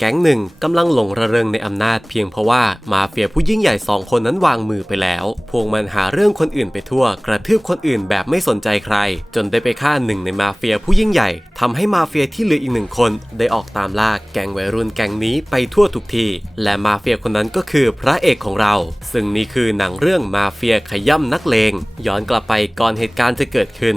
แก๊งหนึ่งกำลังหลงระเริงในอำนาจเพียงเพราะว่ามาเฟียผู้ยิ่งใหญ่สองคนนั้นวางมือไปแล้ว พวกมันหาเรื่องคนอื่นไปทั่ว กระทืบคนอื่นแบบไม่สนใจใคร จนได้ไปฆ่าหนึ่งในมาเฟียผู้ยิ่งใหญ่ทำให้มาเฟียที่เหลืออีกหนึ่งคน ได้ออกตามล่าแก๊งวัยรุ่นแก๊งนี้ไปทั่วทุกที่และมาเฟียคนนั้นก็คือพระเอกของเรา ซึ่งนี่คือหนังเรื่องมาเฟียขย่ำนักเลงย้อนกลับไปก่อนเหตุการณ์จะเกิดขึ้น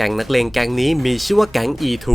แก๊งนักเลงแก๊งนี้มีชื่อว่าแก๊ง E2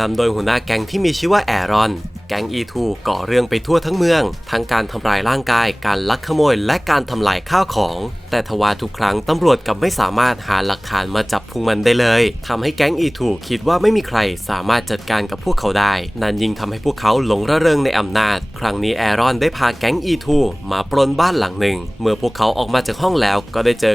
นำโดยหัวหน้าแก๊งที่มีชื่อว่าแอรอน แก๊ง E2 ก่อเรื่องไปทั่วทั้งเมือง ทั้งการทำลายร่างกาย การลักขโมย และการทำลายข้าวของ แต่ทว่าทุกครั้งตำรวจกับไม่สามารถหาหลักฐานมาจับพวกมันได้เลยทำให้แก๊ง E2 คิดว่าไม่มีใครสามารถจัดการกับพวกเขาได้ นั่นยิ่งทำให้พวกเขาหลงระเริงในอำนาจ ครั้งนี้แอรอนได้พาแก๊ง E2 มาปล้นบ้านหลังหนึ่ง เมื่อพวกเขาออกมาจากห้องแล้วก็ได้เจอ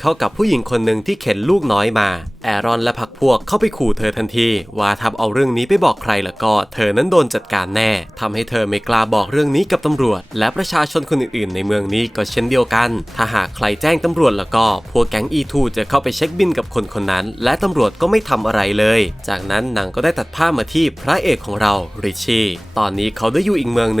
เข้ากับผู้หญิงคนหนึ่งที่เข็นลูกน้อยมาแอรอนและพักพวกเข้าไปขู่เธอทันที ว่าทำเอาเรื่องนี้ไปบอกใครแล้วก็ เธอนั้นโดนจัดการแน่ทำให้เธอไม่กล้าบอกเรื่องนี้กับตำรวจ และประชาชนคนอื่นๆ ในเมืองนี้ก็เช่นเดียวกัน ถ้าหากใครแจ้งตำรวจแล้วก็ พวกแก๊ง E2 จะเข้าไปเช็คบินกับคนคนนั้น และตำรวจก็ไม่ทำอะไรเลย จากนั้นหนังก็ได้ตัดภาพมาที่พระเอกของเราริชชี่ตอนนี้เขาได้อยู่อีกเมืองห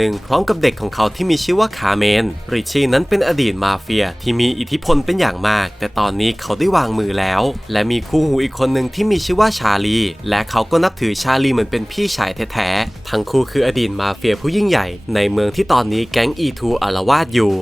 นึ่งพร้อมกับเด็กของเขาที่มีชื่อว่าคาเมนริชชี่นั้นเป็นอดีตมาเฟียที่มีอิทธิพลเป็นอย่างมาก แต่ตอนนี้เขาได้วางมือแล้ว และมีคู่หูอีกคนหนึ่งที่มีชื่อว่าชาลี และเขาก็นับถือชาลีเหมือนเป็นพี่ชายแท้ๆ ทั้งคู่คืออดีตมาเฟียผู้ยิ่งใหญ่ ในเมืองที่ตอนนี้แก๊ง E2 อารวาสอยู่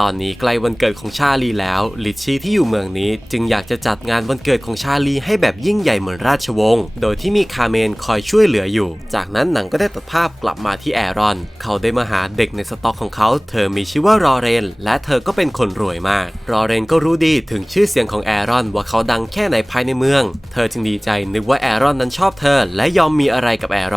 ตอนนี้ใกล้วันเกิดของชาลีแล้วลิชชี่ที่อยู่เมืองนี้ จึงอยากจะจัดงานวันเกิดของชาลีให้แบบยิ่งใหญ่เหมือนราชวงศ์โดยที่มีคาเมนคอยช่วยเหลืออยู่ จากนั้นหนังก็ได้ตัดภาพกลับมาที่แอรอน เขาได้มาหาเด็กในสต็อกของเขา เธอมีชื่อว่ารอเรน และเธอก็เป็นคนรวยมาก รอเรนก็รู้ดีถึงชื่อเสียงของแอรอนว่าเขาดังแค่ไหนภายในเมือง เธอจึงดีใจนึกว่าแอรอนนั้นชอบเธอ และยอมมีอะไรกับแอร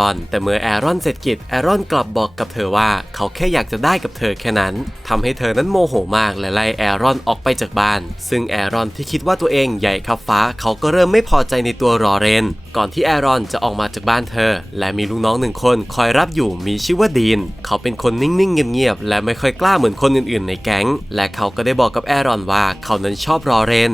อน แต่เมื่อแอรอนเสร็จกิจแอรอนกลับบอกกับเธอว่า เขาแค่อยากจะได้กับเธอแค่นั้นทำให้เธอนั้นโมโหมากและไล่แอรอนออกไปจากบ้าน ซึ่งแอรอนที่คิดว่าตัวเองใหญ่ขับฟ้าเขาก็เริ่มไม่พอใจในตัวรอเรนก่อนที่แอรอนจะออกมาจากบ้านเธอ และมีลูกน้องหนึ่งคนคอยรับอยู่มีชื่อว่าดีน เขาเป็นคนนิ่งๆเงียบๆและไม่ค่อยกล้าเหมือนคนอื่นๆ ในแก๊ง และเขาก็ได้บอกกับแอรอนว่าเขานั้นชอบรอเรน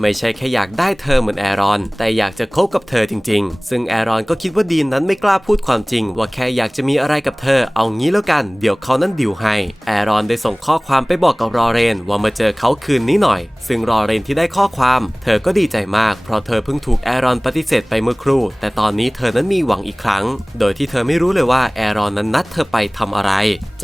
ไม่ใช่แค่อยากได้เธอเหมือนแอรอน แต่อยากจะคบกับเธอจริง ๆ ซึ่งแอรอนก็คิดว่าดีนนั้นไม่กล้าพูดความจริง ว่าแค่อยากจะมีอะไรกับเธอ เอางี้แล้วกัน เดี๋ยวเขานั้นดิวให้แอรอนได้ส่งข้อความไปบอกกับรอเรน ว่ามาเจอเขาคืนนี้หน่อย ซึ่งรอเรนที่ได้ข้อความ เธอก็ดีใจมากเพราะเธอเพิ่งถูกแอรอนปฏิเสธไปเมื่อครู่แต่ตอนนี้เธอนั้นมีหวังอีกครั้ง โดยที่เธอไม่รู้เลยว่าแอรอนนั้นนัดเธอไปทำอะไร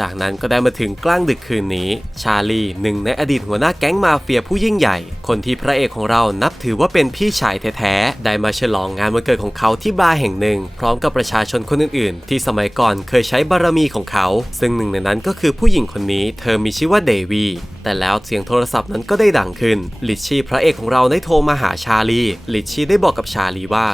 จากนั้นก็ได้มาถึงกลางดึกคืนนี้ ชาลีหนึ่งในอดีตหัวหน้าแก๊งมาเฟียผู้ยิ่งใหญ่ คนที่พระเอกของเรานับถือว่าเป็นพี่ชายแท้ๆ ได้มาฉลองงานวันเกิดของเขาที่บาร์แห่งหนึ่ง พร้อมกับประชาชนคนอื่นๆ ที่สมัยก่อนเคยใช้บารมีของเขา ซึ่งหนึ่งในนั้นก็คือผู้หญิงคนนี้ เธอมีชื่อว่าเดวีแต่แล้วเสียงโทรศัพท์นั้นก็ได้ดังขึ้น ลิชชี่พระเอกของเราได้โทรมาหาชาลี ลิชชี่ได้บอกกับชาลีว่า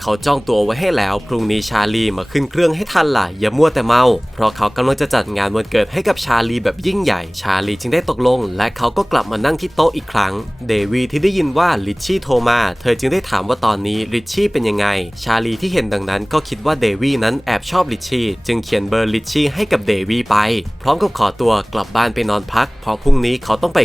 เขาจ้องตัวไว้ให้แล้ว พรุ่งนี้ชาลีมาขึ้นเครื่องให้ทันล่ะ อย่ามัวแต่เมา เพราะเขากำลังจะจัดงานวันเกิดให้กับชาลีแบบยิ่งใหญ่ ชาลีจึงได้ตกลง และเขาก็กลับมานั่งที่โต๊ะอีกครั้ง เดวีที่ได้ยินว่าลิชชี่โทรมา เธอจึงได้ถามว่าตอนนี้ลิชชี่เป็นยังไง ชาลีที่เห็นดังนั้นก็คิดว่าเดวีนั้นแอบชอบลิชชี่จึงเขียนเบอร์ลิชชี่ให้กับเดวีไป พร้อมกับขอตัวกลับบ้านไปนอนพัก เพราะพรุ่งนี้เขาต้องไป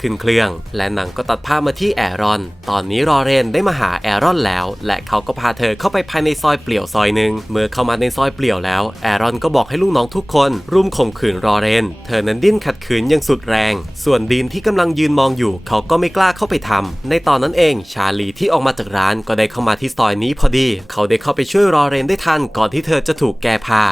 ขึ้นเครื่อง และหนังก็ตัดภาพมาที่แอรอน ตอนนี้รอเรนได้มาหาแอรอนแล้ว และเขาก็พาเธอเข้าไปภายในซอยเปลี่ยวซอยหนึ่งเมื่อเข้ามาในซอยเปลี่ยวแล้ว แอรอนก็บอกให้ลูกน้องทุกคนรุมข่มขืนรอเรน เธอนั้นดิ้นขัดขืนอย่างสุดแรง ส่วนดีนที่กำลังยืนมองอยู่ เขาก็ไม่กล้าเข้าไปทำในตอนนั้นเอง ชาลีที่ออกมาจากร้านก็ได้เข้ามาที่ซอยนี้พอดี เขาได้เข้าไปช่วยรอเรนได้ทันก่อนที่เธอจะถูกแกพา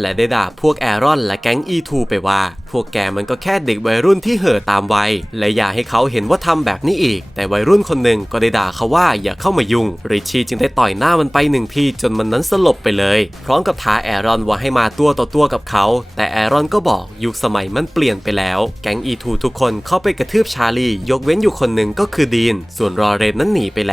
และได้ด่าพวกแอรอนและแก๊ง E2 ไปว่า พวกแกมันก็แค่เด็กวัยรุ่นที่เห่อตามวัยและอย่าให้เขาเห็นว่าทำแบบนี้อีก แต่วัยรุ่นคนหนึ่งก็ได้ด่าเขาว่าอย่าเข้ามายุ่งริชชี่จึงได้ต่อยหน้ามันไปหนึ่งทีจนมันนั้นสลบไปเลย พร้อมกับท้าแอรอนว่าให้มาตัวต่อตัวกับเขา แต่แอรอนก็บอกยุคสมัยมันเปลี่ยนไปแล้ว แก๊ง E2 ทุกคนเข้าไปกระทืบชาลี ยกเว้นอยู่คนหนึ่งก็คือดีน ส่วนรอเรนนั้นหนีไปแ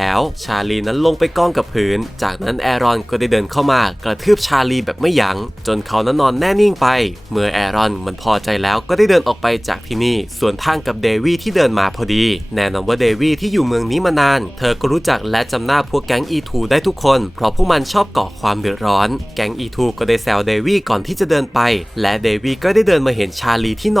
ล้ว ชาลีนั้นลงไปกองกับพื้น จากนั้นแอรอนก็ได้เดินเข้ามากระทืบชาลีแบบไม่ยัง้งจนเขานั้นนอนแน่นิ่งไป เมื่อแอรอนมันพอใจแล้วก็ได้เดินออกไปจากที่นี่ ส่วนทางกับเดวี่ที่เดินมาพอดี แน่นอนว่าเดวี่ที่อยู่เมืองนี้มานาน เธอก็รู้จักและจำหน้าพวกแก๊ง E2 ได้ทุกคน เพราะพวกมันชอบก่อความเดือดร้อน แก๊ง E2 ก็ได้แซวเดวี่ก่อนที่จะเดินไป และเดวี่ก็ได้เดินมาเห็นชาาลีที่น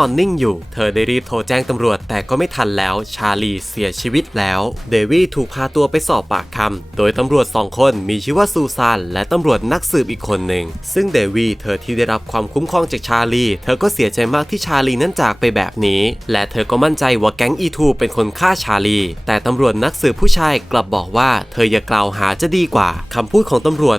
อนนิ่งอยู่ เธอได้รีบโทรแจ้งตำรวจแต่ก็ไม่ทันแล้ว ชาลีเสียชีวิตแล้ว เดวี่ถูกพาตัวไปสอบปากคำโดยตำรวจสองคนมีชื่อว่าซูซานและตำรวจนักสืบอีกคนหนึ่ง ซึ่งเดวี่เธอที่ได้รับความคุ้มครองจากชาลี เธอก็เสียใจมากที่ชาลีนั้นจากไปแบบนี้ และเธอก็มั่นใจว่าแก๊งอีทูเป็นคนฆ่าชาลี แต่ตำรวจนักสืบผู้ชายกลับบอกว่า เธออย่ากล่าวหาจะดีกว่าคำพูดของตำรวจ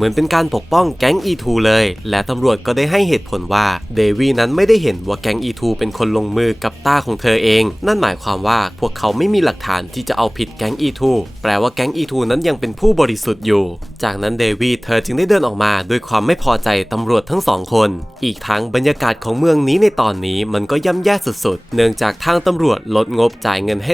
เหมือนเป็นการปกป้องแก๊งอีทูเลย และตำรวจก็ได้ให้เหตุผลว่าเดวี่นั้นไม่ได้เห็นว่าแก๊งอีทูเป็นคนลงมือกับต้าของเธอเอง นั่นหมายความว่าพวกเขาไม่มีหลักฐานที่จะเอาผิดแก๊งอีทูแปลว่าแก๊งอีทูนั้นยังเป็นผู้บริสุทธิ์อยู่ จากนั้นเดวี่เธอจึงได้เดินออกมาด้วยความไม่พอใจตำรวจทั้งสองคน อีกทั้งบรรยากาศของเมืองนี้ในตอนนี้มันก็ย่ำแย่สุดๆ เนื่องจากทางตำรวจลดงบจ่ายเงินให้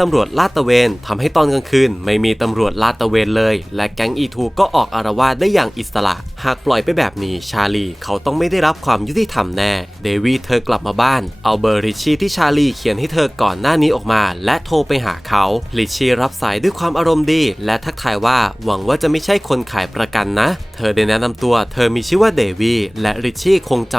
ตำรวจลาดตระเวนทำให้ตอนกลางคืนไม่มีตำรวจลาดตระเวนเลย และแก๊งอีทูก็ออกอารวาสได้อย่างอิสสระหากปล่อยไปแบบนี้ชาลีเขาต้องไม่ได้รับความยุติธรรมแน่ เดวี่เธอกลับมาบ้าน เอาเบอร์ริชี่ที่ชาลีเขียนให้เธอก่อนหน้านี้ออกมา และโทรไปหาเขาริชี่รับสายด้วยความอารมณ์ดี และทักทายว่าหวังว่าจะไม่ใช่คนขายประกันนะ เธอได้แนะนำตัว เธอมีชื่อว่าเดวี่และริชี่คงจ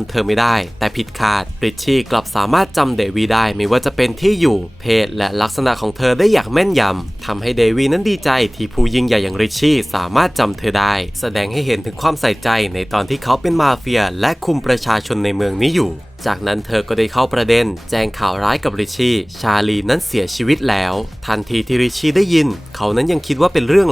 ำเธอไม่ได้ แต่ผิดคาดริชี่กลับสามารถจำเดวี่ได้ไม่ว่าจะเป็นที่อยู่ เพศ และลักษณะของเธอได้อย่างแม่นยำทำให้เดวี่นั้นดีใจที่ผู้ยิ่งใหญ่อย่างริชชี่สามารถจำเธอได้ แสดงให้เห็นถึงความใส่ใจในตอนที่เขาเป็นมาเฟียและคุมประชาชนในเมืองนี้อยู่ จากนั้นเธอก็ได้เข้าประเด็น แจ้งข่าวร้ายกับริชี่ ชาลีนั้นเสียชีวิตแล้ว ทันทีที่ริชี่ได้ยิน เขานั้นยังคิดว่าเป็นเรื่อง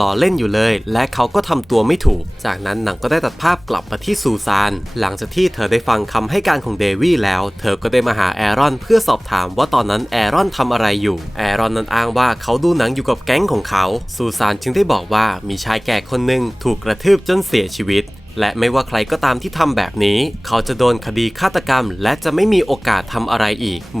ล้อเล่นอยู่เลย และเขาก็ทำตัวไม่ถูก จากนั้นหนังก็ได้ตัดภาพกลับมาที่ซูซาน หลังจากที่เธอได้ฟังคำให้การของเดวี่แล้ว เธอก็ได้มาหาแอรอนเพื่อสอบถามว่าตอนนั้นแอรอนทำอะไรอยู่ แอรอนนั้นอ้างว่าเขาดูหนังอยู่กับแก๊งของเขา ซูซานจึงได้บอกว่ามีชายแก่คนหนึ่งถูกกระทืบจนเสียชีวิต และไม่ว่าใครก็ตามที่ทำแบบนี้ เขาจะโดนคดีฆาตกรรม และจะไม่มีโอกาสทำอะไรอีก เห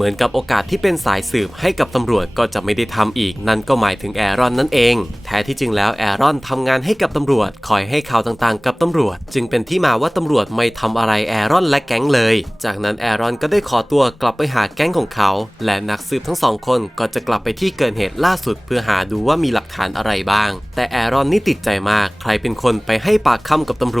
มือนกับโอกาสที่เป็นสายสืบให้กับตำรวจก็จะไม่ได้ทำอีก นั่นก็หมายถึงแอรอนนั่นเอง แท้ที่จริงแล้วแอรอนทำงานให้กับตำรวจ คอยให้ข่าวต่างๆ กับตำรวจ จึงเป็นที่มาว่าตำรวจไม่ทำอะไรแอรอนและแก๊งเลย จากนั้นแอรอนก็ได้ขอตัวกลับไปหาแก๊งของเขา และนักสืบทั้งสองคนก็จะกลับไปที่เกิดเหตุล่าสุด เพื่อหาดูว่ามีหลักฐานอะไรบ้าง แต่แอรอนนี่ติดใจมาก ใครเป็นคนไปให้ปากคำกับตำร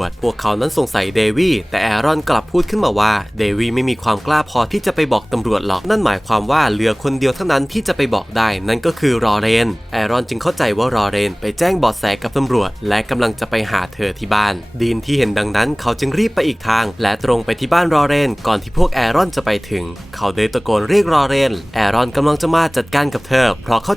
วจพวกเขานั้นสงสัยเดวี่แต่แอรอนกลับพูดขึ้นมาว่าเดวี่ไม่มีความกล้าพอที่จะไปบอกตำรวจหรอกนั่นหมายความว่าเหลือคนเดียวเท่านั้นที่จะไปบอกได้ นั่นก็คือรอเรนแอรอนจึงเข้าใจว่ารอเรนไปแจ้งเบาะแสกับตำรวจ และกำลังจะไปหาเธอที่บ้าน ดีนที่เห็นดังนั้น เขาจึงรีบไปอีกทาง และตรงไปที่บ้านรอเรนก่อนที่พวกแอรอนจะไปถึง เขาได้ตะโกนเรียกรอเรนแอรอนกำลังจะมาจัดการกับเธอ เพราะเข้า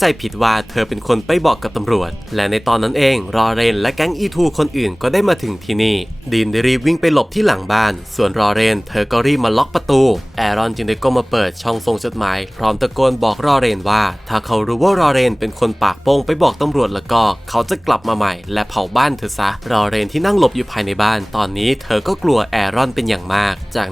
ใจผิดว่าเธอเป็นคนไปบอกกับตำรวจ และในตอนนั้นเองรอเรนและแก๊งอีทูคนอื่นก็ได้มาถึงที่นี่ดีนได้รีบวิ่งไปหลบที่หลังบ้าน ส่วนรอเรน เธอก็รีบมาล็อกประตู แอรอนจึงได้ก้มมาเปิดช่องส่งจดหมาย พร้อมตะโกนบอกรอเรนว่า ถ้าเขารู้ว่ารอเรนเป็นคนปากโป้งไปบอกตำรวจแล้วก็ เขาจะกลับมาใหม่ และเผาบ้านเธอซะ รอเรนที่นั่งหลบอยู่ภายในบ้าน ตอนนี้เธอก็กลัวแอรอนเป็นอย่างมาก จาก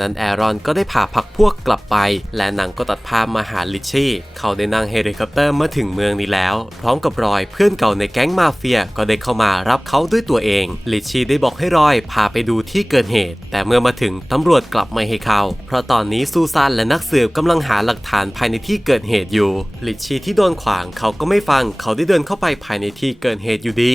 นั้นแอรอนก็ได้พาพักพวกกลับไป และหนังก็ตัดภาพมาหาลิชชี่ เขาได้นั่งเฮลิคอปเตอร์มาถึงเมืองนี้แล้ว พร้อมกับรอยเพื่อนเก่าในแก๊งมาเฟียก็ได้เข้ามารับเขาด้วยตัวเอง ลิชชี่ได้บอกให้รอยพาไปดูที่เกิดเหตุ แต่เมื่อมาถึงตำรวจกลับไม่ให้เข้า เพราะตอนนี้ซูซานและนักสืบกำลังหาหลักฐานภายในที่เกิดเหตุอยู่ ลิชชี่ที่โดนขวางเขาก็ไม่ฟัง เขาได้เดินเข้าไปภายในที่เกิดเหตุอยู่ดี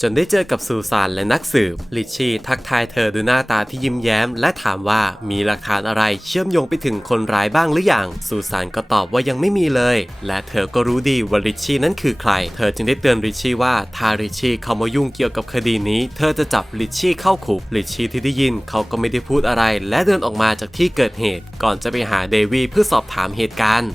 จนได้เจอกับซูซานและนักสืบ ลิชชี่ทักทายเธอด้วยหน้าตาที่ยิ้มแย้ม และถามว่ามีหลักฐานอะไรเชื่อมโยงไปถึงคนร้ายบ้างหรือยังซูซานก็ตอบว่ายังไม่มีเลย และเธอก็รู้ดีว่าลิชชี่นั้นคือใคร เธอจึงได้เตือนริชชี่ว่าถ้าริชชี่เข้ามายุ่งเกี่ยวกับคดีนี้ เธอจะจับลิชชี่เข้าคุกลิชชี่ที่ได้ยินเขาก็ไม่ได้พูดอะไร และเดินออกมาจากที่เกิดเหตุ ก่อนจะไปหาเดวี่เพื่อสอบถามเหตุการณ์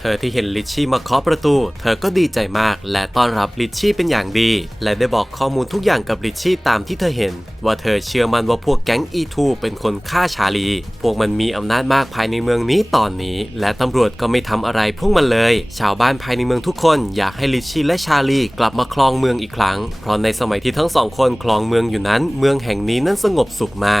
เธอที่เห็นลิชชี่มาเคาะประตู เธอก็ดีใจมาก และต้อนรับลิชชี่เป็นอย่างดี และได้บอกข้อมูลทุกอย่างกับลิชชี่ตามที่เธอเห็น ว่าเธอเชื่อมันว่าพวกแก๊ง E2 เป็นคนฆ่าชาลี พวกมันมีอำนาจมากภายในเมืองนี้ตอนนี้ และตำรวจก็ไม่ทำอะไรพวกมันเลย ชาวบ้านภายในเมืองทุกคนอยากให้ลิชชี่และชาลีกลับมาครองเมืองอีกครั้ง เพราะในสมัยที่ทั้งสองคนครองเมืองอยู่นั้น เมืองแห่งนี้นั้นสงงบสุขมา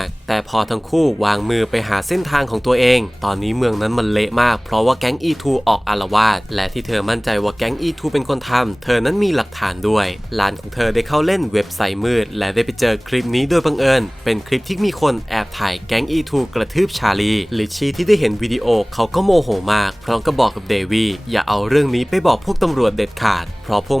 ก แต่พอทั้งคู่วางมือไปหาเส้นทางของตัวเอง ตอนนี้เมืองนั้นมันเละมาก เพราะว่าแก๊ง E2 ออกอารวาสและที่เธอมั่นใจว่าแก๊ง E2 เป็นคนทำเธอนั้นมีหลักฐานด้วยหลานของเธอได้เข้าเล่นเว็บไซต์มืด และได้ไปเจอคลิปนี้โดยบังเอิญ เป็นคลิปที่มีคนแอบถ่ายแก๊ง E2 กระทืบชาลีลิชี่ที่ได้เห็นวิดีโอเขาก็โมโหมากพร้อมกับบอกกับเดวี่อย่าเอาเรื่องนี้ไปบอกพวกตำรวจเด็ดขาด เพราะพวก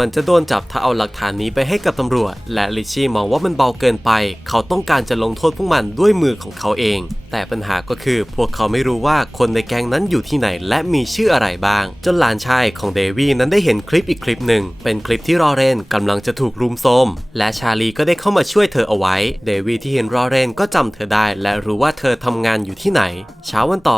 มันจะโดนจับถ้าเอาหลักฐานนี้ไปให้กับตำรวจ และลิชชี่มองว่ามันเบาเกินไป เขาต้องการจะลงโทษพวกมันด้วยมือของเขาเอง แต่ปัญหาก็คือพวกเขาไม่รู้ว่าคนในแก๊งนั้นอยู่ที่ไหนและมีชื่ออะไรบ้าง จนหลานชายของเดวี่นั้นได้เห็นคลิปอีกคลิปหนึ่ง เป็นคลิปที่รอเรนกำลังจะถูกรุมโทรมและชาลีก็ได้เข้ามาช่วยเธอเอาไว้ เดวี่ที่เห็นรอเรนก็จำเธอได้ และรู้ว่าเธอทำงานอยู่ที่ไหน เช้าวันต่อ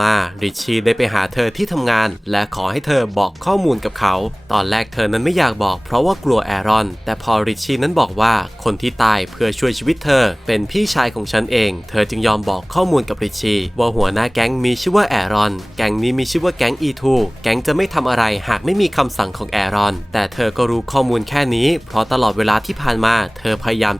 มาริชชี่ได้ไปหาเธอที่ทำงาน และขอให้เธอบอกข้อมูลกับเขา ตอนแรกเธอนั้นไม่อยากบอกเพราะว่ากลัวแอรอน แต่พอริชชี่นั้นบอกว่าคนที่ตายเพื่อช่วยชีวิตเธอเป็นพี่ชายของฉันเอง เธอจึงยอมบอกข้อมูลกับริชี่ว่าหัวหน้าแก๊งมีชื่อว่าแอรอน แก๊งนี้มีชื่อว่าแก๊ง E2 แก๊งจะไม่ทำอะไรหากไม่มีคำสั่งของแอรอน แต่เธอก็รู้ข้อมูลแค่นี้ เพราะตลอดเวลาที่ผ่านมา เธอพยายาม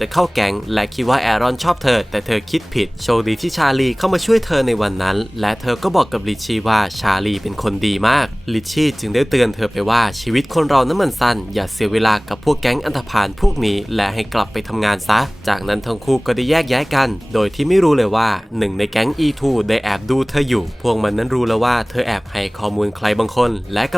จะเข้าแก๊งและคิดว่าแอรอนชอบเธอ แต่เธอคิดผิด โชคดีที่ชาลีเข้ามาช่วยเธอในวันนั้น และเธอก็บอกกับลิชี่ว่าชาลีเป็นคนดีมาก ลิชชี่จึงได้เตือนเธอไปว่าชีวิตคนเรานั้นมันสั้น อย่าเสียเวลากับพวกแก๊งอันธพาลพวกนี้ และให้กลับไปทำงานซะ จากนั้นทั้งคู่ก็ได้แยกย้ายกัน โดยที่ไม่รู้เลยว่าหนึ่งในแก๊ง E2 ได้แอบดูเธออยู่ พวกมันนั้นรู้แล้วว่าเธอแอบให้ข้อมูลใครบางคน และก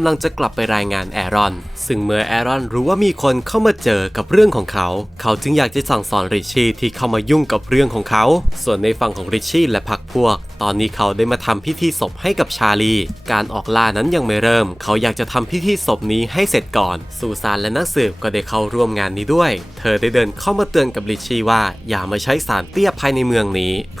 ำลังจะกลับไปรายงานแอรอน ซึ่งเมื่อแอรอนรู้ว่ามีคนเข้ามาเจอกับเรื่องของเขา เขาจึงอยากจะสั่งสอนริชชี่ที่เข้ามายุ่งกับเรื่องของเขา ส่วนในฝั่งของริชชี่และพรรคพวก ตอนนี้เขาได้มาทำพิธีศพให้กับชาลี การออกล่านั้นยังไม่เริ่ม เขาอยากจะทำพิธีศพนี้ให้เสร็จก่อน ซูซานและนักสืบก็ได้เข้าร่วมงานนี้ด้วย เธอได้เดินเข้ามาเตือนกับริชี่ว่า อย่ามาใช้สารเตี้ยภายในเมืองนี้ เพ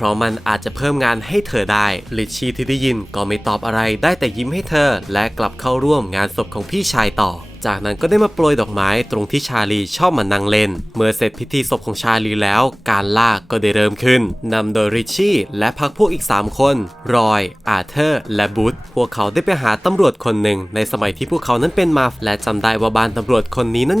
ราะมันอาจจะเพิ่มงานให้เธอได้ริชชี่ที่ได้ยินก็ไม่ตอบอะไรได้แต่ยิ้มให้เธอ และกลับเข้าร่วมงานศพของพี่ชายต่อจากนั้นก็ได้มาโปรยดอกไม้ตรงที่ชาลีชอบมานั่งเล่น เมื่อเสร็จพิธีศพของชาลีแล้ว การล่าก็ได้เริ่มขึ้นนำโดยริชชี่และพักพวกอีก 3 คน รอย อาเธอร์ และบูธพวกเขาได้ไปหาตำรวจคนหนึ่งในสมัยที่พวกเขานั้นเป็นมาฟและจำได้ว่าบ้านตำรวจคนนี้นั้น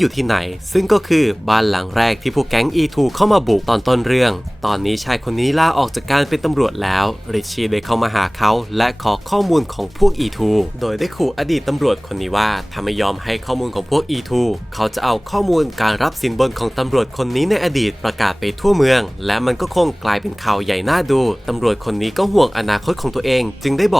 อยู่ที่ไหน ซึ่งก็คือบ้านหลังแรกที่พวกแก๊ง E2 เข้ามาบุกตอนต้นเรื่อง ตอนนี้ชายคนนี้ลาออกจากการเป็นตำรวจแล้วริชชี่ได้เข้ามาหาเขาและขอข้อมูลของพวก E2 โดยได้ขู่อดีตตำรวจคนนี้ว่าถ้าไม่ยอมให้ข้อมูลของพวก E2 เขาจะเอาข้อมูลการรับสินบนของตำรวจคนนี้ในอดีตประกาศไปทั่วเมือง และมันก็คงกลายเป็นข่าวใหญ่น่าดู ตำรวจคนนี้ก็ห่วงอนาคตของตัวเอง จึงได้บ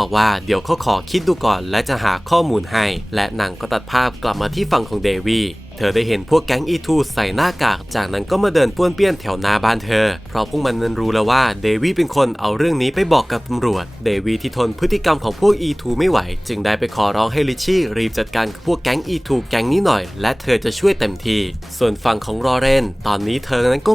อกว่าเดี๋ยวเขาขอคิดดูก่อน และจะหาข้อมูลให้ และหนังก็ตัดภาพกลับมาที่ฝั่งของเดวี่ เธอได้เห็นพวกแก๊งอีทูใส่หน้ากาก จากนั้นก็มาเดินป้วนเปี้ยนแถวนาบ้านเธอ เพราะพวกมันนั้นรู้แล้วว่าเดวี่เป็นคนเอาเรื่องนี้ไปบอกกับตำรวจ เดวี่ที่ทนพฤติกรรมของพวก E2 ไม่ไหว จึงได้ไปขอร้องให้ลิชชี่รีบจัดการกับพวกแก๊ง E2 แก๊งนี้หน่อย และเธอจะช่วยเต็มที่ส่วนฝั่งของรอเรน ตอนนี้เธอนั้นก็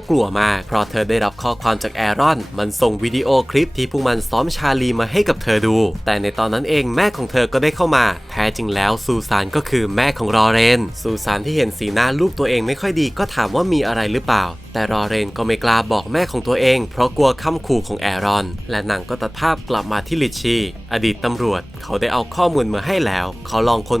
กลัวมากเพราะเธอได้รับข้อความจากแอรอน มันส่งวิดีโอคลิปที่พวกมันซ้อมชาลีมาให้กับเธอดู แต่ในตอนนั้นเองแม่ของเธอก็ได้เข้ามา แท้จริงแล้วซูซานก็คือแม่ของรอเรน ซูซานที่เห็นสีหน้าลูกตัวเองไม่ค่อยดีก็ถามว่ามีอะไรหรือเปล่า แต่รอเรนก็ไม่กล้าบอกแม่ของตัวเอง เพราะกลัวคำขู่ของแอรอน และหนังก็ตัดภาพกลับมาที่ลิชชี่อดีตตำรวจ เขาได้เอาข้อมูลมาให้แล้ว เขาลองค้น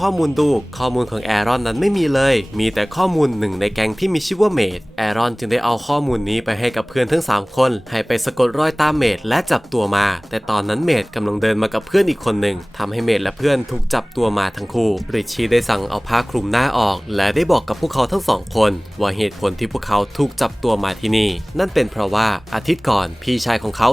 ข้อมูลดู ข้อมูลของแอรอนนั้นไม่มีเลย มีแต่ข้อมูลหนึ่งในแก๊งที่มีชื่อว่าเมดแอรอนจึงได้เอาข้อมูลนี้ไปให้กับเพื่อนทั้ง 3 คน ให้ไปสะกดรอยตามเมดและจับตัวมา แต่ตอนนั้นเมดกำลังเดินมากับเพื่อนอีกคนหนึ่งทำให้เมดและเพื่อนถูกจับตัวมาทั้งคู่ริชชี่ได้สั่งเอาผ้าคลุมหน้าออก และได้บอกกับพวกเขาทั้งสองคน ว่าเหตุผลที่พวกเขาถูกจับตัวมาที่นี่ นั่นเป็นเพราะว่าอาทิตย์ก่อนพี่ชายของเขา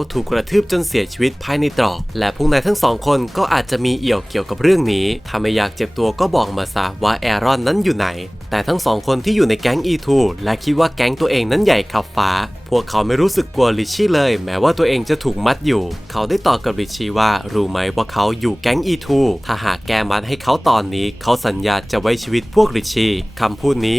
ถูกกระทืบจนเสียชีวิตภายในตรอก และพวกนายทั้งสองคนก็อาจจะมีเอี่ยวเกี่ยวกับเรื่องนี้ถ้าไม่อยากเจ็บตัวก็บอกมาซะว่าแอรอนนั้นอยู่ไหน แต่ทั้งสองคนที่อยู่ในแก๊ง E2 และคิดว่าแก๊งตัวเองนั้นใหญ่ขับฟ้า พวกเขาไม่รู้สึกกลัวลิชชี่เลย แม้ว่าตัวเองจะถูกมัดอยู่ เขาได้ตอบกับลิชชี่ว่ารู้ไหมว่าเขาอยู่แก๊ง E2 ถ้าหากแกมัดให้เขาตอนนี้ เขาสัญญาจะไว้ชีวิตพวกลิชชี่คำพูดนี้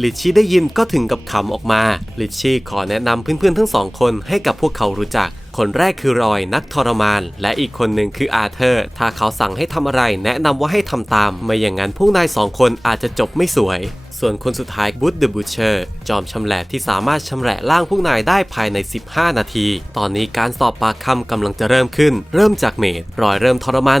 ลิชชี่ได้ยินก็ถึงกับขำออกมาลิชชี่ขอแนะนำเพื่อนๆทั้งสองคนให้กับพวกเขารู้จักคนแรกคือรอยนักทรมาน และอีกคนหนึ่งคืออาเธอร์ ถ้าเขาสั่งให้ทำอะไร แนะนำว่าให้ทำตาม ไม่อย่างนั้นพวกนายสองคนอาจจะจบไม่สวย ส่วนคนสุดท้ายบูธเดอะบูเชอร์ จอมชำแหละที่สามารถชำแหละร่างพวกนายได้ภายใน 15 นาที ตอนนี้การสอบปากคำกำลังจะเริ่มขึ้น เริ่มจากเมดรอยเริ่มทรมาน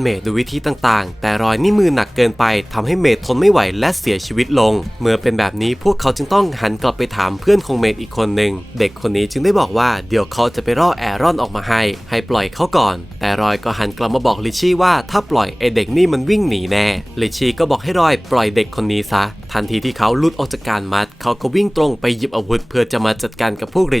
เมดด้วยวิธีต่างๆ แต่รอยนี่มือหนักเกินไปทำให้เมดทนไม่ไหวและเสียชีวิตลง เมื่อเป็นแบบนี้พวกเขาจึงต้องหันกลับไปถามเพื่อนของเมดอีกคนหนึ่งเด็กคนนี้จึงได้บอกว่าเดี๋ยวเขาจะไปร่อแอรอนออกมาให้ ให้ปล่อยเขาก่อน แต่รอยก็หันกลับมาบอกลิชี่ว่าถ้าปล่อยไอเด็กนี่มันวิ่งหนีแน่ลิชี่ก็บอกให้รอยปล่อยเด็กคนนี้ซะ ทันทีที่เขาลุดออกจากการมัด เขาก็วิ่งตรงไปหยิบอาวุธเพื่อจะมาจัดการกับพวกริ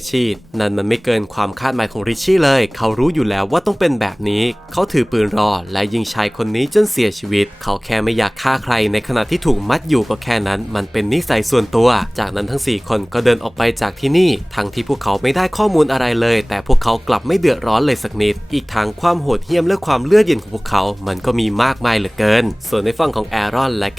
ชชี่นั่นมันไม่เกินความคาดหมายของริชชี่เลย เขารู้อยู่แล้วว่าต้องเป็นแบบนี้ เขาถือปืนรอและยิงชายคนนี้จนเสียชีวิต เขาแค่ไม่อยากฆ่าใครในขณะที่ถูกมัดอยู่ก็แค่นั้น มันเป็นนิสัยส่วนตัว จากนั้นทั้ง 4 คนก็เดินออกไปจากที่นี่ ทั้งที่พวกเขาไม่ได้ข้อมูลอะไรเลย แต่พวกเขากลับไม่เดือดร้อนเลยสักนิด อีกทางความโหดเหี้ยมและความเลือดเย็นของพวกเขา มันก็มีมากมายเหลือเกิน ส่วนในฝั่งของแอรอนและแ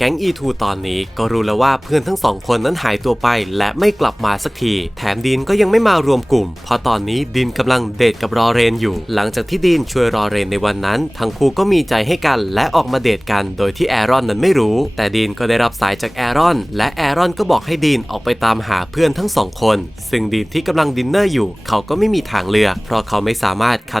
ก๊ง E2 ตอนนี้ ก็รู้แล้วว่าเพื่อนทั้งสองคนนั้นหายตัวไปและไม่ไม่กลับมาสักที แถมดีนก็ยังไม่มารวมกลุ่ม เพราะตอนนี้ดีนกำลังเดทกับรอเรนอยู่ หลังจากที่ดีนช่วยรอเรนในวันนั้น ทั้งคู่ก็มีใจให้กันและออกมาเดทกัน โดยที่แอรอนนั้นไม่รู้ แต่ดีนก็ได้รับสายจากแอรอน และแอรอนก็บอกให้ดีนออกไปตามหาเพื่อนทั้งสองคน ซึ่งดีนที่กำลังดินเนอร์อยู่ เขาก็ไม่มีทางเลือก เพราะเขาไม่สามารถขั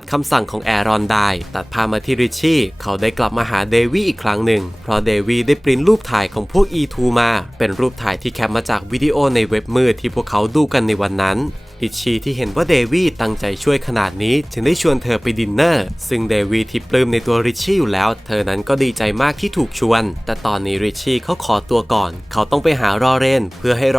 ดคำสั่งของแอรอนได้ ตัดพามาที่ริชชี่ เขาได้กลับมาหาเดวี่อีกครั้งหนึ่ง เพราะเดวี่ได้ปริ้นรูปถ่ายของพวก E2 มา เป็นรูปถ่ายที่แคปมาจากวิดีโอในเว็บมืดที่พวกเขาดูกันในวันนั้นริชชี่ที่เห็นว่าเดวี่ตั้งใจช่วยขนาดนี้จึงได้ชวนเธอไปดินเนอร์ ซึ่งเดวี่ที่ปลื้มในตัวริชชี่อยู่แล้ว เธอนั้นก็ดีใจมากที่ถูกชวน แต่ตอนนี้ริชชี่เขาขอตัวก่อน เขาต้องไปหารอเรน เพื่อให้ร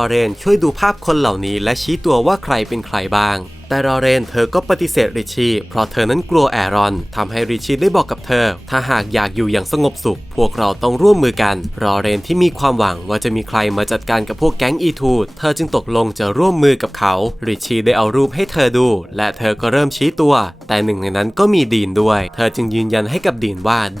อเรนช่วยดูภาพคนเหล่านี้และชี้ตัวว่าใครเป็นใครบ้าง แต่รอเรนเธอก็ปฏิเสธริชี่เพราะเธอนั้นกลัวแอรอนทำให้ริชี่ได้บอกกับเธอ ถ้าหากอยากอยู่อย่างสงบสุข พวกเราต้องร่วมมือกัน รอเรนที่มีความหวังว่าจะมีใครมาจัดการกับพวกแก๊งอีทูเธอจึงตกลงจะร่วมมือกับเขา ริชี่ได้เอารูปให้เธอดู และเธอก็เริ่มชี้ตัว แต่หนึ่งในนั้นก็มีดีนด้วย เธอจึงยืนยันให้กับดีนว่า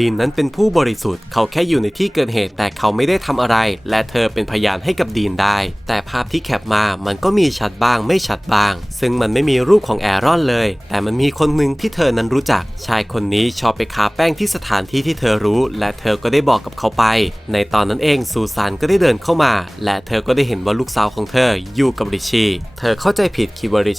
ดีนนั้นเป็นผู้บริสุทธิ์ เขาแค่อยู่ในที่เกิดเหตุแต่เขาไม่ได้ทำอะไร และเธอเป็นพยานให้กับดีนได้ แต่ภาพที่แคปมามันก็มีชัดบ้างไม่ชัดบ้าง ซึ่งมันไม่มีรูปของแอรอนเลย แต่มันมีคนหนึ่งที่เธอนั้นรู้จัก ชายคนนี้ชอบไปคาแป้งที่สถานที่ที่เธอรู้ และเธอก็ได้บอกกับเขาไป ในตอนนั้นเองซูซานก็ได้เดินเข้ามา และเธอก็ได้เห็นว่าลูกสาวของเธออยู่กับริชี่เธอเข้าใจผิดคิดว่าริช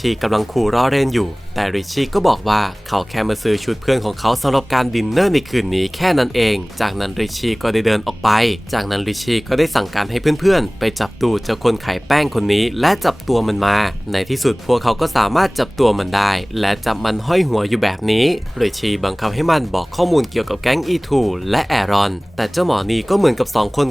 ชี่กำลังขู่รอเรนอยู่ แต่ริชชี่ก็บอกว่าเขาแค่มาซื้อชุดเพื่อนของเขาสำหรับการดินเนอร์ในคืนนี้แค่นั้นเอง จากนั้นริชชี่ก็ได้เดินออกไป จากนั้นริชชี่ก็ได้สั่งการให้เพื่อนๆ ไปจับตูดเจ้าคนขายแป้งคนนี้ และจับตัวมันมา ในที่สุดพวกเขาก็สามารถจับตัวมันได้ และจับมันห้อยหัวอยู่แบบนี้ริชชี่บังคับให้มันบอกข้อมูลเกี่ยวกับแก๊ง E2 และแอรอน แต่เจ้าหมอนี่ก็เหมือนกับสองคน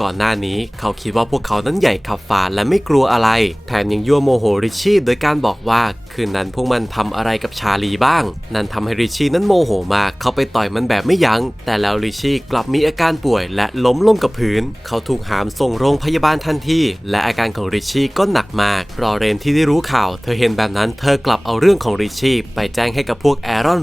ก่อนหน้านี้ เขาคิดว่าพวกเขานั้นใหญ่ขับฝาและไม่กลัวอะไร แถมยังยั่วโมโหริชชี่โดยการบอกว่าคืนนั้นพวกมันทำอะไรกับชาลีบ้าง นั่นทำให้ริชี่นั้นโมโหมาก เขาไปต่อยมันแบบไม่ยัง้ง แต่แล้วริชี่กลับมีอาการป่วยและล้มลงกับพื้น เขาถูกหามส่งโรงพยาบาลทันที และอาการของริชี่ก็หนักมาก รอเรนที่ได้รู้ข่าว เธอเห็นแบบนั้น เธอกลับเอาเรื่องของริชี่ไปแจ้งให้กับพวกแอรอน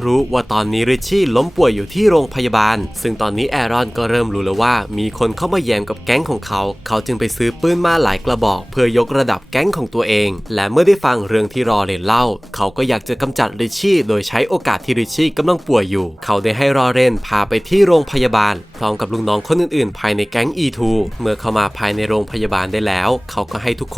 รู้ว่าตอนนี้ริชชี่ล้มป่วยอยู่ที่โรงพยาบาล ซึ่งตอนนี้แอรอนก็เริ่มรู้แล้วว่า มีคนเข้ามาแยมกับแก๊งของเขา เขาจึงไปซื้อปืนมาหลายกระบอก เพื่อยกระดับแก๊งของตัวเอง และเมื่อได้ฟังเรื่องที่รอเรนเล่า เขาก็อยากจะกำจัดริชชี่โดยใช้โอกาสที่ริชชี่กำลังป่วยอยู่ เขาได้ให้รอเรนพาไปที่โรงพยาบาล พร้อมกับลูกน้องคนอื่นๆ ภายในแก๊ง E2 เมื่อเข้ามาภายในโรงพยาบาลได้แล้ว เขาก็ให้ทุกค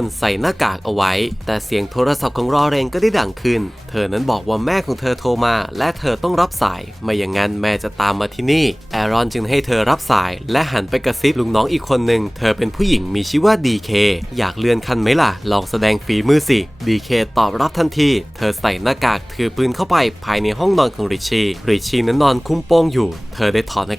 นใส่หน้ากากเอาไว้ แต่เสียงโทรศัพท์ของรอเรนก็ได้ดังขึ้น ธอนั้นบอกว่าแม่ของเธอโทรมา และเธอต้องรับสาย ไม่อย่างนั้นแม่จะตามมาที่นี่แอรอนจึงให้เธอรับสาย และหันไปกระซิบลูกน้องอีกคนหนึ่งเธอเป็นผู้หญิงมีชื่อว่า DK อยากเลื่อนขั้นไหมล่ะ ลองแสดงฝีมือสิ DK ตอบรับทันที เธอใส่หน้ากากถือปืนเข้าไปภายในห้องนอนของริชีริชีนั้นนอนคุ้มโป้งอยู่ เธอได้ถอดหน้า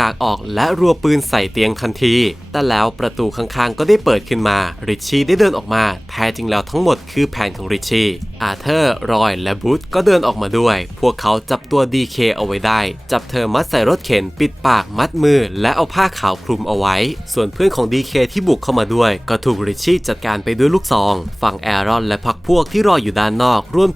กากออกและรัวปืนใส่เตียงทันทีแต่แล้วประตูข้างๆ ก็ได้เปิดขึ้นมาริชชี่ได้เดินออกมาแท้จริงแล้วทั้งหมดคือแผนของริชชี่อาเธอร์ รอย และบูธก็เดินออกมาด้วย พวกเขาจับตัว DK เคเอาไว้ได้ จับเธอมัดใส่รถเข็น ปิดปากมัดมือ และเอาผ้าขาวคลุมเอาไว้ ส่วนเพื่อนของ DK ที่บุกเข้ามาด้วย ก็ถูกริชชี่จัดการไปด้วยลูกซอง ฝั่งแอรอนและพักพวกที่รออยู่ด้านนอกรวม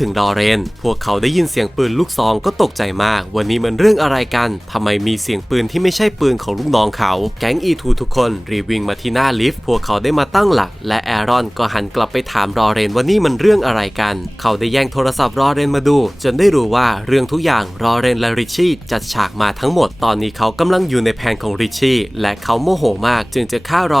ถึงดอเรน พวกเขาได้ยินเสียงปืนลูกซองก็ตกใจมาก วันนี้มันเรื่องอะไรกันทำไมมีเสียงปืนที่ไม่ใช่ปืนของลูกน้องเขา แก๊ง E2 ทุกคนรีบวิ่งมาที่หน้าลิฟต์พวกเขาได้มาตั้งหลัก และแอรอนก็หันกลับไปถามรอเรนว่านี่มันเรื่องอะไรกัน เขาได้แย่งโทรศัพท์รอเรนมาดู จนได้รู้ว่าเรื่องทุกอย่างรอเรนและริชชี่จัดฉากมาทั้งหมด ตอนนี้เขากำลังอยู่ในแผนของริชชี่และเขาโมโหมากจึงจะฆ่ารอ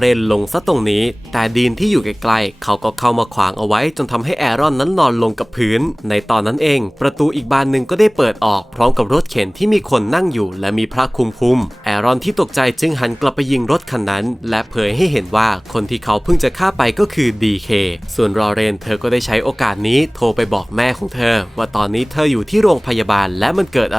เรนลงซะตรงนี้ แต่ดีนที่อยู่ใกล้ๆเขาก็เข้ามาขวางเอาไว้ จนทำให้แอรอนนั้นนอนลงกับพื้น ในตอนนั้นเอง ประตูอีกบานหนึ่งก็ได้เปิดออกพร้อมกับรถเข็นที่มีคนนั่งอยู่ และมีพระคุมคุมแอรอนที่ตกใจจึงหันกลับไปยิงรถคันนั้นและเผยให้เห็นว่าคนที่เขาเพิ่งจะฆ่าไปก็คือ DK ส่วนรอเรนเธอก็ได้ใช้โอกาสนี้โทรไปบอกแม่ของเธอ ว่าตอนนี้เธออยู่ที่โรงพยาบาลและมันเกิดอ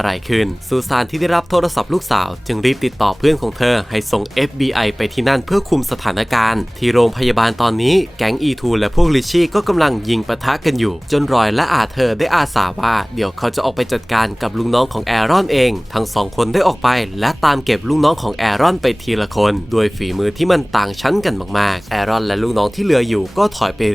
ะไรขึ้น ซูซานที่ได้รับโทรศัพท์ลูกสาว จึงรีบติดต่อเพื่อนของเธอ ให้ส่ง FBI ไปที่นั่นเพื่อคุมสถานการณ์ ที่โรงพยาบาลตอนนี้แก๊ง E2 และพวกลิชี่ก็กำลังยิงปะทะกันอยู่ จนรอยและอาเธอได้อาสาว่า เดี๋ยวเขาจะออกไปจัดการกับลุงน้องของแอรอนเอง ทั้งสองคนได้ออกไป และตามเก็บลูกน้องของแอรอนไปทีละคนด้วยฝีมือที่มันต่างชั้นกันมากๆ แอรอนและลูกน้องที่เหลืออยู่ก็ถอยไป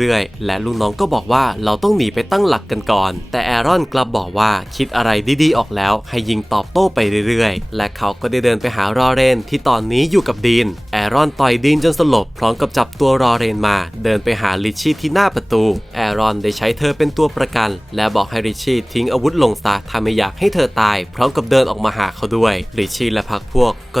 เรื่อยๆ และลูกน้องก็บอกว่าเราต้องหนีไปตั้งหลักกันก่อน แต่แอรอนกลับบอกว่าคิดอะไรดีๆออกแล้วให้ยิงตอบโต้ไปเรื่อยๆ และเขาก็ได้เดินไปหารอเรนที่ตอนนี้อยู่กับดีน แอรอนต่อยดีนจนสลบพร้อมกับจับตัวรอเรนมา เดินไปหาลิชชี่ที่หน้าประตู แอรอนได้ใช้เธอเป็นตัวประกัน และบอกให้ริชชี่ทิ้งอาวุธลงซะถ้าไม่อยากให้เธอตาย พร้อมกับเดินออกมาหาเขาด้วยริชชี่และพักพวกก็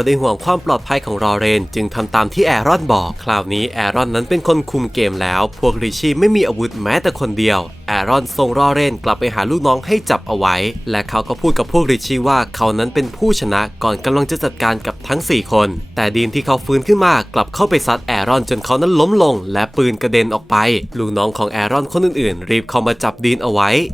ได้ห่วงความปลอดภัยของรอเรน จึงทำตามที่แอรอนบอก คราวนี้แอรอนนั้นเป็นคนคุมเกมแล้ว พวกริชี่ไม่มีอาวุธแม้แต่คนเดียว แอรอนส่งรอเรนกลับไปหาลูกน้องให้จับเอาไว้ และเขาก็พูดกับพวกริชี่ว่าเขานั้นเป็นผู้ชนะก่อนกำลังจะจัดการกับทั้ง 4 คน แต่ดีนที่เขาฟื้นขึ้นมากลับเข้าไปซัดแอรอนจนเขานั้นล้มลง และปืนกระเด็นออกไป ลูกน้องของแอรอนคนอื่นๆ รีบเข้ามาจับดีนเอาไว้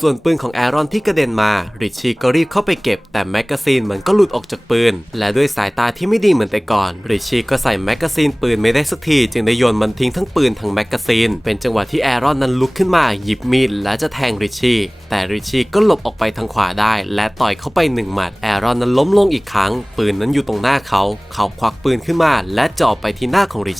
ส่วนปืนของแอรอนที่กระเด็นมาริชี่ก็รีบเข้าไปเก็บ แต่แมกกาซีนมันก็หลุดออกจากปืน และด้วยสายตาที่ไม่ดีเหมือนแต่ก่อนริชี่ก็ใส่แมกกาซีนปืนไม่ได้สักทีจึงได้โยนมันทิ้งทั้งปืนทั้งแมกกาซีน เป็นจังหวะที่แอรอนนั้นลุกขึ้นมาหยิบมีดและจะแทงริชชี่แต่ริชชี่ก็หลบออกไปทางขวาได้ และต่อยเข้าไปหนึ่งหมัดแอรอนนั้นล้มลงอีกครั้ง ปืนนั้นอยู่ตรงหน้าเขา เขาควักปืนขึ้นมา และจ่อไปที่หน้าของริช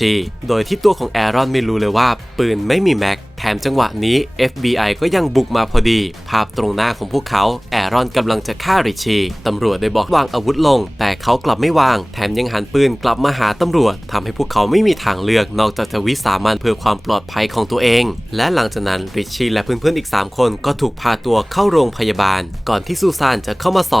ชี่โดยที่ตัวของแอรอนไม่รู้เลยว่าปืนไม่มีแม็ก แถมจังหวะนี้ FBI ก็ยังบุกมาพอดี ภาพตรงหน้าของพวกเขาแอรอนกำลังจะฆ่าริชชีตำรวจได้บอกวางอาวุธลง แต่เขากลับไม่วาง แถมยังหันปืนกลับมาหาตำรวจทำให้พวกเขาไม่มีทางเลือกนอกจากจะวิสามันเพื่อความปลอดภัยของตัวเอง และหลังจากนั้นริชชีและเพื่อนๆอีก 3 คนก็ถูกพาตัวเข้าโรงพยาบาล ก่อนที่ซูซานจะเข้ามาสอ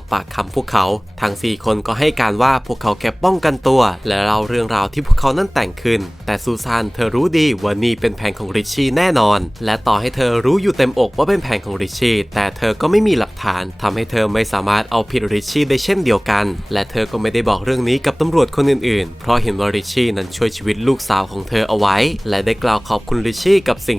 บปากคำพวกเขา ทั้ง 4 คนก็ให้การว่าพวกเขาแค่ป้องกันตัว และเล่าเรื่องราวที่พวกเขานั้นแต่งขึ้น แต่ซูซานเธอรู้ดีว่านี่เป็นแผนของริชชีแน่นอนและต่อให้เธอรู้อยู่เต็มอกว่าเป็นแผนของริชชีแต่เธอก็ไม่มีหลักฐานทำให้เธอไม่สามารถเอาผิดริชชีได้เช่นเดียวกัน และเธอก็ไม่ได้บอกเรื่องนี้กับตำรวจคนอื่นๆ เพราะเห็นว่าริชชีนั้นช่วยชีวิตลูกสาวของเธอเอาไว้ และได้กล่าวขอบคุณริชชีกับสิ่ง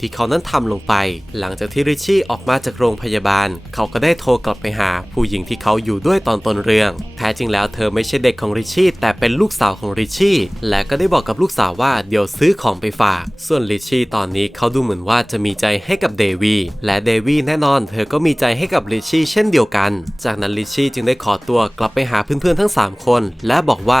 ที่เขานั้นทำลงไป หลังจากที่ริชชีออกมาจากโรงพยาบาล เขาก็ได้โทรกลับไปหา ผู้หญิงที่เขาอยู่ด้วยตอนต้นเรื่อง แท้จริงแล้วเธอไม่ใช่เด็กของริชชีแต่เป็นลูกสาวของริชชีและก็ได้บอกกับลูกสาวว่าเดี๋ยวซื้อของไปฝาก ส่วนริชชีตอนนี้เขาดูเหมือนว่าว่าจะมีใจให้กับเดวีและเดวีแน่นอน เธอก็มีใจให้กับริชชีเช่นเดียวกัน จากนั้นริชชีจึงได้ขอตัวกลับไปหาเพื่อนๆทั้ง 3 คน และบอกว่า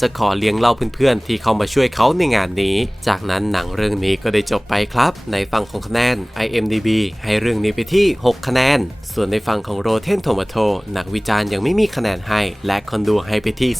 จะขอเลี้ยงเหล่าเพื่อนๆ ที่เข้ามาช่วยเขาในงานนี้ จากนั้นหนังเรื่องนี้ก็ได้จบไปครับ ในฝั่งของคะแนน IMDB ให้เรื่องนี้ไปที่ 6 คะแนน ส่วนในฝั่งของ Rotten Tomato นักวิจารณ์ยังไม่มีคะแนนให้ และคนดูให้ไปที่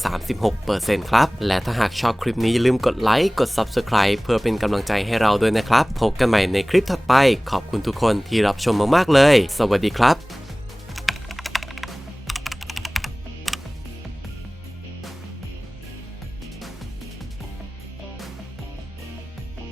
36%ครับ และถ้าหากชอบคลิปนี้อย่าลืมกดไลค์กด Subscribe เพื่อเป็นกำลังใจให้เราด้วยนะครับพบกันใหม่ในคลิปถัดไป ขอบคุณทุกคนที่รับชมมากๆเลย สวัสดีครับ